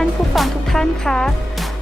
ท่านผู้ฟังทุกท่านคะ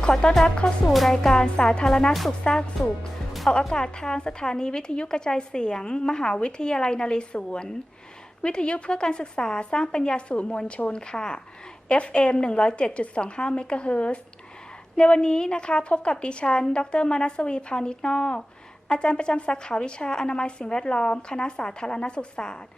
ขอต้อนรับเข้าสู่รายการสาธารณสุขสร้างสุข ออกอากาศทางสถานีวิทยุกระจายเสียง มหาวิทยาลัยนเรศวร วิทยุเพื่อการศึกษาสร้างปัญญาสู่มวลชนค่ะ FM 107.25เมกะเฮิรตซ์ในวันนี้นะคะพบกับดิฉัน ดรมานัสวีพานิชนอก อาจารย์ประจำสาขาวิชาอนามัยสิ่งแวดล้อม คณะสาธารณสุขศาสตร์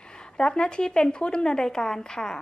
รับหน้าที่เป็นผู้ดำเนินรายการค่ะ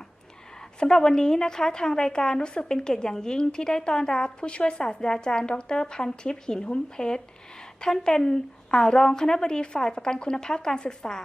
สำหรับวันนี้นะคะทางรายการรู้สึกเป็นเกียรติอย่างยิ่งที่ได้ต้อนรับผู้ช่วยศาสตราจารย์ ดรพันทิพย์หินหุ้มเพชร ท่านเป็นอารองคณบดีฝ่ายประกันคุณภาพการศึกษา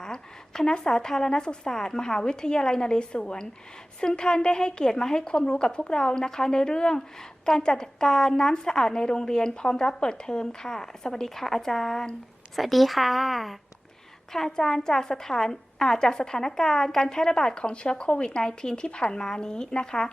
คณะสาธารณสุขศาสตร์ มหาวิทยาลัยนเรศวร ซึ่งท่านได้ให้เกียรติมาให้ความรู้กับพวกเรานะคะ ในเรื่องการจัดการน้ำสะอาดในโรงเรียนพร้อมรับเปิดเทอมค่ะ สวัสดีค่ะอาจารย์ สวัสดีค่ะ ค่ะอาจารย์จากสถานอ่า จากสถานการณ์การแพร่ระบาดของเชื้อโควิด -19 ที่ผ่านมานี้นะคะ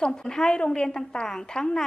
ส่งผลให้โรงเรียนต่างๆ ทั้งใน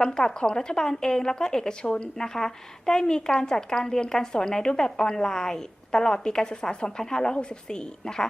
กำกับของรัฐบาลเองแล้วก็เอกชนนะคะ ได้มีการจัดการเรียนการสอนในรูปแบบออนไลน์ตลอดปีการศึกษา 2564 นะคะ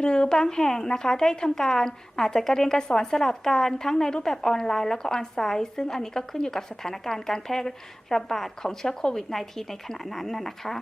หรือบางแห่งนะคะได้ทำการอาจจัดการเรียนการสอนสลับกันทั้งในรูปแบบออนไลน์แล้วก็ออนไซต์ซึ่งอันนี้ก็ขึ้นอยู่กับสถานการณ์การแพร่ระบาดของเชื้อโควิด -19 ในขณะนั้นนะคะ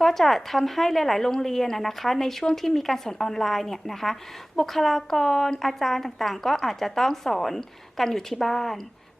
ก็จะทำให้หลาย ๆ โรงเรียนนะคะ ในช่วงที่มีการสอนออนไลน์เนี่ยนะคะ บุคลากรอาจารย์ต่างๆ ก็อาจจะต้องสอนกันอยู่ที่บ้าน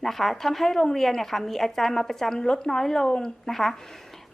นะคะทำให้โรงเรียนเนี่ยค่ะมีอาจารย์มาประจำลดน้อยลงนะคะ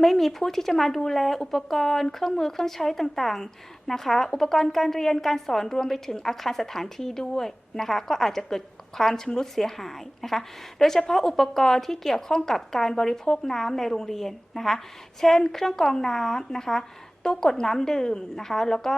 ไม่มีผู้ที่จะมาดูแลอุปกรณ์ เครื่องมือเครื่องใช้ต่างๆนะคะ อุปกรณ์การเรียนการสอนรวมไปถึงอาคารสถานที่ด้วยนะคะ ก็อาจจะเกิด ความชำรุดเสียหายนะคะ โดยเฉพาะอุปกรณ์ที่เกี่ยวข้องกับการบริโภคน้ำในโรงเรียนนะคะ เช่น เครื่องกรองน้ำนะคะ ตู้กดน้ำดื่มนะคะ แล้วก็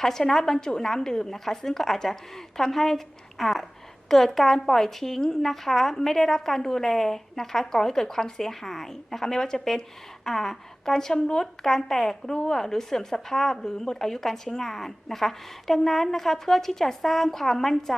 ภาชนะบรรจุน้ำดื่มนะคะ ซึ่งก็อาจจะทำให้อา เกิดการปล่อยทิ้งนะคะ ไม่ได้รับการดูแลนะคะ ก่อให้เกิดความเสียหายนะคะ ไม่ว่าจะเป็นการชำรุด การแตกรั่ว หรือเสื่อมสภาพ หรือหมดอายุการใช้งานนะคะ ดังนั้นนะคะเพื่อที่จะสร้างความมั่นใจ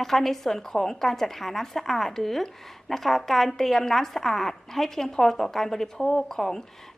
นะคะในส่วนของการจัดหาน้ำสะอาดหรือนะคะการเตรียมน้ำสะอาดให้เพียงพอต่อการบริโภคของ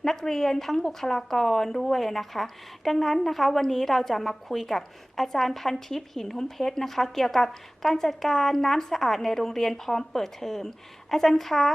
นักเรียนทั้งบุคลากรด้วยนะคะ ดังนั้นนะคะวันนี้เราจะมาคุยกับอาจารย์พันทิพย์หินทุ่มเพชรนะคะ เกี่ยวกับการจัดการน้ำสะอาดในโรงเรียนพร้อมเปิดเทอม อาจารย์คะ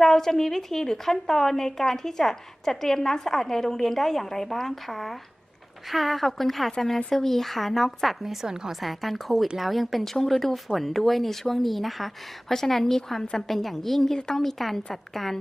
เราจะมีวิธีหรือขั้นตอนในการที่จะจัดเตรียมน้ำสะอาดในโรงเรียนได้อย่างไรบ้างคะ ค่ะ ขอบคุณค่ะอาจารย์มนัสวีค่ะ นอกจากในส่วนของสถานการณ์โควิดแล้วยังเป็นช่วงฤดูฝนด้วยในช่วงนี้นะคะ เพราะฉะนั้นมีความจำเป็นอย่างยิ่งที่จะต้องมีการจัดการ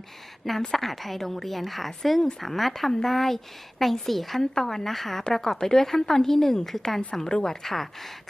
น้ำสะอาดภายในโรงเรียนค่ะ ซึ่งสามารถทำได้ใน 4 ขั้นตอนนะคะ ประกอบไปด้วยขั้นตอนทีหนึ่1 คือการสำรวจค่ะ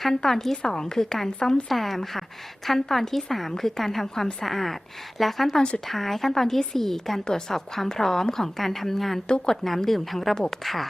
ขั้นตอนที่ 2 คือการซ่อมแซมค่ะ ขั้นตอนที่ 3 คือการทำความสะอาด และขั้นตอนสุดท้ายขั้นตอนทีสี่4 การตรวจสอบความพร้อมของการทำงานตู้กดน้ำดื่มทั้งระบบค่ะ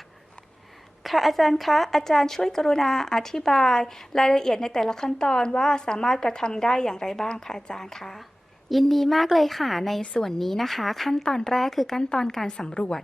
ค่ะอาจารย์คะอาจารย์ช่วยกรุณาอธิบาย รายละเอียดในแต่ละขั้นตอนว่าสามารถกระทำได้อย่างไรบ้างคะอาจารย์คะ ยินดีมากเลยค่ะ ในส่วนนี้นะคะ ขั้นตอนแรกคือขั้นตอนการสำรวจ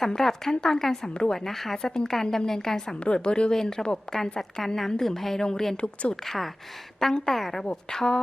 สำหรับขั้นตอนการสำรวจนะคะ จะเป็นการดำเนินการสำรวจบริเวณ ระบบการจัดการน้ำดื่มภายในโรงเรียนทุกจุดค่ะ ตั้งแต่ระบบท่อ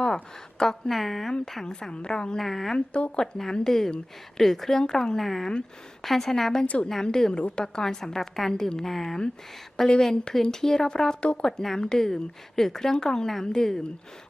ก๊อกน้ำถังสำรองน้ำตู้กดน้ำดื่ม หรือเครื่องกรองน้ำภาชนะบรรจุน้ำดื่ม หรืออุปกรณ์สำหรับการดื่มน้ำบริเวณพื้นที่รอบๆ ตู้กดน้ำดื่ม หรือเครื่องกรองน้ำดื่ม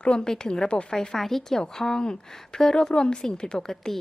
รวมไปถึงระบบไฟฟ้าที่เกี่ยวข้องเพื่อรวบรวมสิ่งผิดปกติ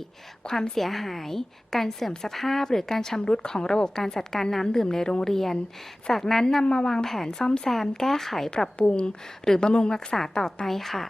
ความเสียหาย การเสื่อมสภาพหรือการชำรุดของระบบการจัดการน้ำดื่มในโรงเรียน จากนั้นนำมาวางแผนซ่อมแซม แก้ไขปรับปรุง หรือบำรุงรักษาต่อไปค่ะ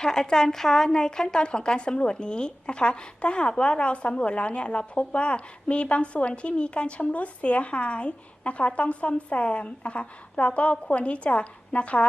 ค่ะอาจารย์คะในขั้นตอนของการสำรวจนี้นะคะ ถ้าหากว่าเราสำรวจแล้วเนี่ยเราพบว่ามีบางส่วนที่มีการชำรุดเสียหายนะคะ ต้องซ่อมแซมนะคะ เราก็ควรที่จะนะคะ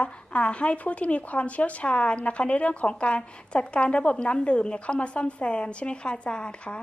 ให้ผู้ที่มีความเชี่ยวชาญนะคะ ในเรื่องของการจัดการระบบน้ำดื่มเนี่ยเข้ามาซ่อมแซมใช่ไหมคะอาจารย์คะ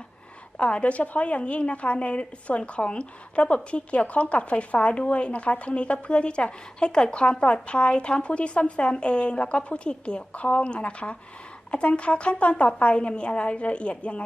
โดยเฉพาะอย่างยิ่งนะคะในส่วนของระบบที่เกี่ยวข้องกับไฟฟ้าด้วยนะคะ ทั้งนี้ก็เพื่อที่จะให้เกิดความปลอดภัยทั้งผู้ที่ซ่อมแซมเอง แล้วก็ผู้ที่เกี่ยวข้องนะคะ อาจารย์คะขั้นตอนต่อไปเนี่ยมีอะไรละเอียดยังไง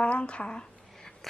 บ้างคะ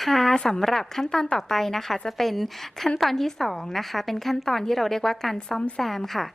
ค่ะสำหรับขั้นตอนต่อไปนะคะ จะเป็นขั้นตอนที่สองนะคะเป็นขั้นตอนที่เราเรียกว่าการซ่อมแซมค่ะ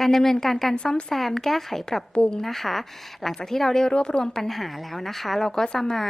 การดำเนินการการซ่อมแซม แก้ไขปรับปรุงนะคะ หลังจากที่เราได้รวบรวมปัญหาแล้วนะคะ เราก็จะมา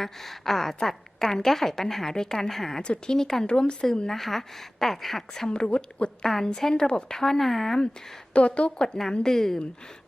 าจัด การแก้ไขปัญหาโดยการหาจุดที่มีการร่วมซึมนะคะ แตกหักชำรุดอุดตัน เช่น ระบบท่อน้ำตัวตู้กดน้ำดื่ม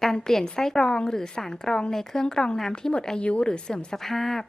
การเปลี่ยนไส้กรองหรือสารกรองในเครื่องกรองน้ำที่หมดอายุหรือเสื่อมสภาพ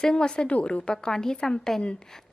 ซึ่งวัสดุหรืออุปกรณ์ที่จำเป็น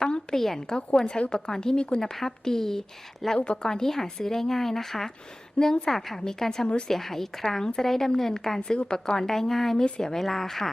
ต้องเปลี่ยนก็ควรใช้อุปกรณ์ที่มีคุณภาพดี และอุปกรณ์ที่หาซื้อได้ง่ายนะคะ เนื่องจากหากมีการชำรุดเสียหายอีกครั้ง จะได้ดำเนินการซื้ออุปกรณ์ได้ง่ายไม่เสียเวลาค่ะ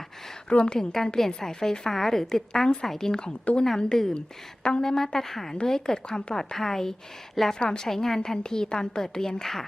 รวมถึงการเปลี่ยนสายไฟฟ้าหรือติดตั้งสายดินของตู้น้ำดื่ม ต้องได้มาตรฐานเพื่อให้เกิดความปลอดภัย และพร้อมใช้งานทันทีตอนเปิดเรียนค่ะ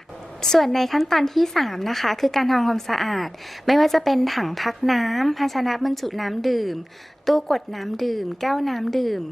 ส่วนในขั้นตอนที่ 3 นะคะ คือการทำความสะอาด ไม่ว่าจะเป็นถังพักน้ำภาชนะบรรจุน้ำดื่ม ตู้กดน้ำดื่ม แก้วน้ำดื่ม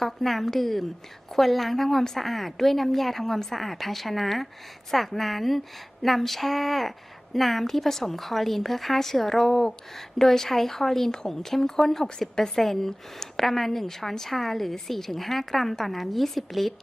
ก๊อกน้ำดื่ม ควรล้างทำความสะอาดด้วยน้ำยาทำความสะอาดภาชนะ จากนั้นนำแช่ น้ำที่ผสมคอรีนเพื่อฆ่าเชื้อโรค โดยใช้คอรีนผงเข้มข้น 60%ประมาณ 1 ช้อนชาหรือ 4-5 กรัมต่อน้ำ 20 ลิตร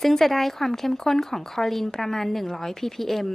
ซึ่งจะได้ความเข้มข้นของคอรีนประมาณ 100 ppm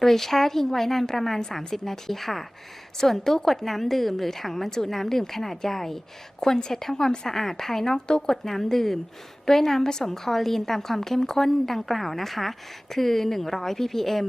โดยแช่ทิ้งไว้นานประมาณ 30 นาทีค่ะ ส่วนตู้กดน้ำดื่ม หรือถังบรรจุน้ำดื่มขนาดใหญ่ ควรเช็ดทำความสะอาดภายนอกตู้กดน้ำดื่ม ด้วยน้ำผสมคอรีนตามความเข้มข้นดังกล่าวนะคะ คือ 100 ppm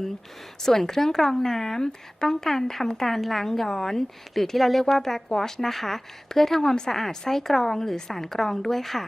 ส่วนเครื่องกรองน้ำต้องการทำการล้างย้อน หรือที่เราเรียกว่า black wash นะคะ เพื่อทำความสะอาดไส้กรองหรือสารกรองด้วยค่ะ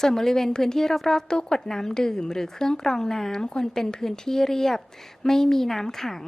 ส่วนบริเวณพื้นที่รอบๆ ตู้กดน้ำดื่ม หรือเครื่องกรองน้ำควรเป็นพื้นที่เรียบ ไม่มีน้ำขัง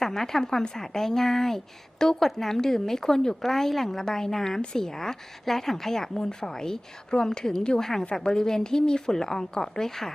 สามารถทำความสะอาดได้ง่าย ตู้กดน้ำดื่มไม่ควรอยู่ใกล้แหล่งระบายน้ำเสีย และถังขยะมูลฝอย รวมถึงอยู่ห่างจากบริเวณที่มีฝุ่นละอองเกาะด้วยค่ะ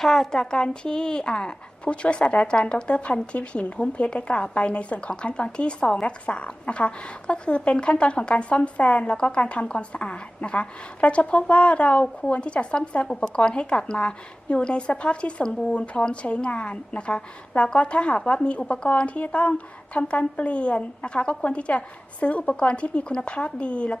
ค่ะจากการที่อ่า ผู้ช่วยศาสตราจารย์ ดรพันทิพย์หินหุ้มเพชรได้กล่าวไปในส่วนของขั้นตอนที่ 2 และ 3 นะคะ ก็คือเป็นขั้นตอนของการซ่อมแซมแล้วก็การทำความสะอาดนะคะ เราจะพบว่าเราควรที่จะซ่อมแซมอุปกรณ์ให้กลับมา อยู่ในสภาพที่สมบูรณ์พร้อมใช้งานนะคะ แล้วก็ถ้าหากว่ามีอุปกรณ์ที่จะต้องทำการเปลี่ยนนะคะ ก็ควรที่จะซื้ออุปกรณ์ที่มีคุณภาพดี แล้ว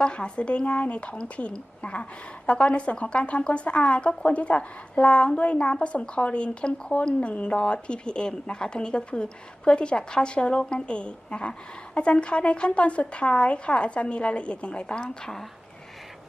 ก็หาซื้อได้ง่ายในท้องถิ่นนะคะ แล้วก็ในส่วนของการทำความสะอาดก็ควรที่จะล้างด้วยน้ำผสมคลอรีนเข้มข้น 100 ppm นะคะทั้งนี้ก็คือเพื่อที่จะฆ่าเชื้อโรคนั่นเองนะคะ อาจารย์คะในขั้นตอนสุดท้ายค่ะ อาจารย์มีรายละเอียดอย่างไรบ้างคะ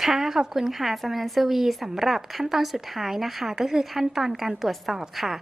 ค่ะ ขอบคุณค่ะสมนันสวีสำหรับขั้นตอนสุดท้ายนะคะ ก็คือขั้นตอนการตรวจสอบค่ะ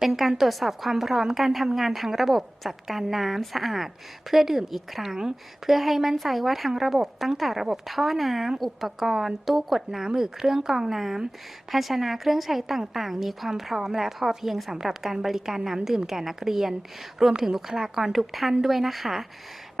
เป็นการตรวจสอบความพร้อมการทำงานทั้งระบบจัดการน้ำสะอาด เพื่อดื่มอีกครั้ง เพื่อให้มั่นใจว่าทั้งระบบตั้งแต่ระบบท่อน้ำอุปกรณ์ ตู้กดน้ำหรือเครื่องกรองน้ำภาชนะเครื่องใช้ต่างๆ มีความพร้อมและพอเพียงสำหรับการบริการน้ำดื่มแก่นักเรียน รวมถึงบุคลากรทุกท่านด้วยนะคะ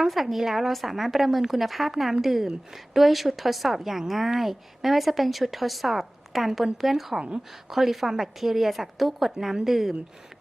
นอกจากนี้แล้วเราสามารถประเมินคุณภาพน้ำดื่ม ด้วยชุดทดสอบอย่างง่าย ไม่ว่าจะเป็นชุดทดสอบการปนเปื้อนของโคลิฟอร์มแบคทีเรียจากตู้กดน้ำดื่ม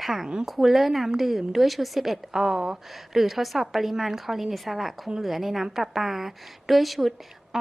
ถังคูลเลอร์น้ำดื่มด้วยชุด 11 อ หรือทดสอบปริมาณคอรินอิสระคงเหลือในน้ำประปา ด้วยชุดอ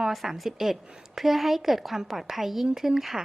31 เพื่อให้เกิดความปลอดภัยยิ่งขึ้นค่ะ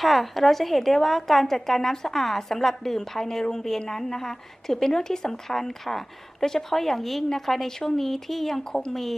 ค่ะ เราจะเห็นได้ว่าการจัดการน้ำสะอาดสำหรับดื่มภายในโรงเรียนนั้นนะคะ ถือเป็นเรื่องที่สำคัญค่ะ โดยเฉพาะอย่างยิ่งนะคะในช่วงนี้ที่ยังคงมี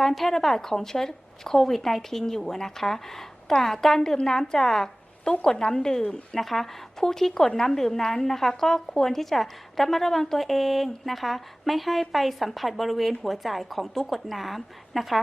การแพร่ระบาดของเชื้อโควิด -19 อยู่นะคะกาการดื่มน้ำจาก ตู้กดน้ำดื่มนะคะ ผู้ที่กดน้ำดื่มนั้นนะคะ ก็ควรที่จะระมัดระวังตัวเองนะคะ ไม่ให้ไปสัมผัสบริเวณหัวจ่ายของตู้กดน้ำนะคะ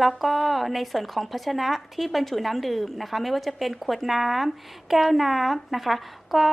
แล้วก็ในส่วนของภาชนะที่บรรจุน้ำดื่มนะคะ ไม่ว่าจะเป็นขวดน้ำแก้วน้ำนะคะ ก็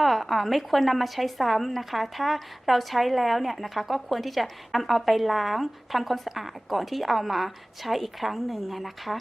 ไม่ควรนำมาใช้ซ้ำนะคะ ถ้าเราใช้แล้วเนี่ยนะคะ ก็ควรที่จะนำเอาไปล้างทำความสะอาดก่อนที่จะเอามาใช้อีกครั้งหนึ่งนะคะ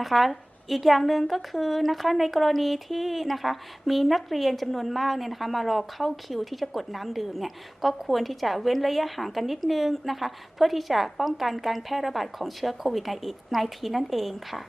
นะคะ อีกอย่างหนึ่งก็คือนะคะในกรณีที่นะคะมีนักเรียนจำนวนมากเนี่ยนะคะมารอเข้าคิวที่จะกดน้ำดื่มเนี่ยก็ควรที่จะเว้นระยะห่างกันนิดนึงนะคะ เพื่อที่จะป้องกันการแพร่ระบาดของเชื้อโควิด -19 นั่นเองค่ะ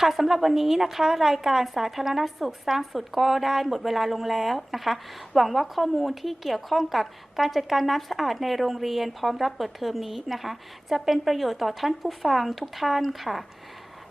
ค่ะสำหรับวันนี้นะคะ รายการสาธารณสุขสร้างสุดก็ได้หมดเวลาลงแล้วนะคะ หวังว่าข้อมูลที่เกี่ยวข้องกับการจัดการน้ำสะอาดในโรงเรียนพร้อมรับเปิดเทอมนี้นะคะ จะเป็นประโยชน์ต่อท่านผู้ฟังทุกท่านค่ะ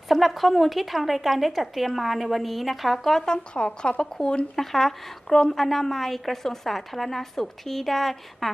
สำหรับข้อมูลที่ทางรายการได้จัดเตรียมมาในวันนี้นะคะ ก็ต้องขอขอบพระคุณนะคะ กรมอนามัยกระทรวงสาธารณสุขที่ได้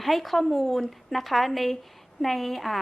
ให้ข้อมูลนะคะในใน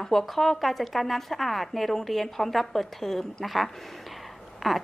หัวข้อการจัดการน้ำสะอาดในโรงเรียนพร้อมรับเปิดเทอมนะคะ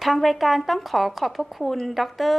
ทางรายการต้องขอขอบพระคุณ ดร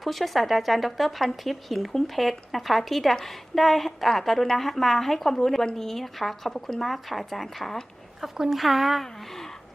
ผู้ช่วยศาสตราจารย์ ดรพันทิพย์หินหุ้มเพชรนะคะ ที่ได้ได้อ่ากรุณามาให้ความรู้ในวันนี้นะคะ ขอบพระคุณมากค่ะอาจารย์คะขอบคุณค่ะ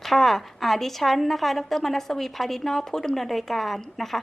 ค่ะอ่าดิฉันนะคะ ดรมนัสวีพานิชนอผู้ดำเนินรายการนะคะ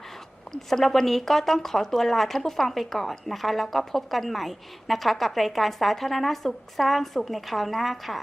สำหรับวันนี้ก็ต้องขอตัวลาท่านผู้ฟังไปก่อนนะคะ แล้วก็พบกันใหม่นะคะ กับรายการสาธารณสุขสร้างสุขในคราวหน้าค่ะ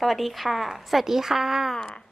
สวัสดีค่ะ สวัสดีค่ะ